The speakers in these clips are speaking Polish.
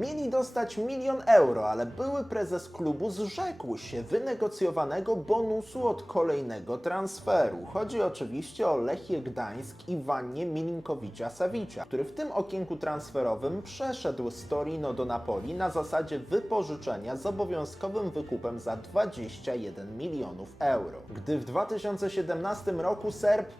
Mieli dostać milion euro, ale były prezes klubu zrzekł się wynegocjowanego bonusu od kolejnego transferu. Chodzi oczywiście o Lechię Gdańsk i Wannie Milinkowicza-Savicia, który w tym okienku transferowym przeszedł z Torino do Napoli na zasadzie wypożyczenia z obowiązkowym wykupem za 21 milionów euro. Gdy w 2017 roku Serb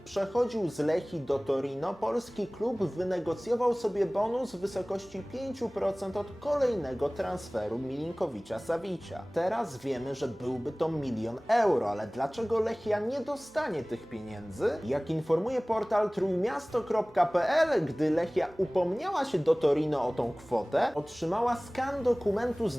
przechodził z Lechii do Torino, polski klub wynegocjował sobie bonus w wysokości 5% od kolejnego transferu Milinkowicza-Savicia. Teraz wiemy, że byłby to milion euro, ale dlaczego Lechia nie dostanie tych pieniędzy? Jak informuje portal trójmiasto.pl, gdy Lechia upomniała się do Torino o tą kwotę, otrzymała skan dokumentu z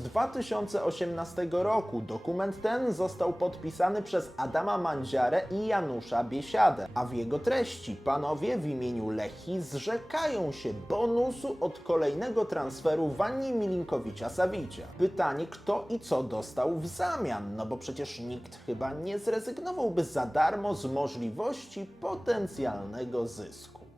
2018 roku. Dokument ten został podpisany przez Adama Mandziarę i Janusza Biesiadę, a w jego treści panowie w imieniu Lechii zrzekają się bonusu od kolejnego transferu Wanni Milinkowicza-Savicia. Pytanie, kto i co dostał w zamian, no bo przecież nikt chyba nie zrezygnowałby za darmo z możliwości potencjalnego zysku.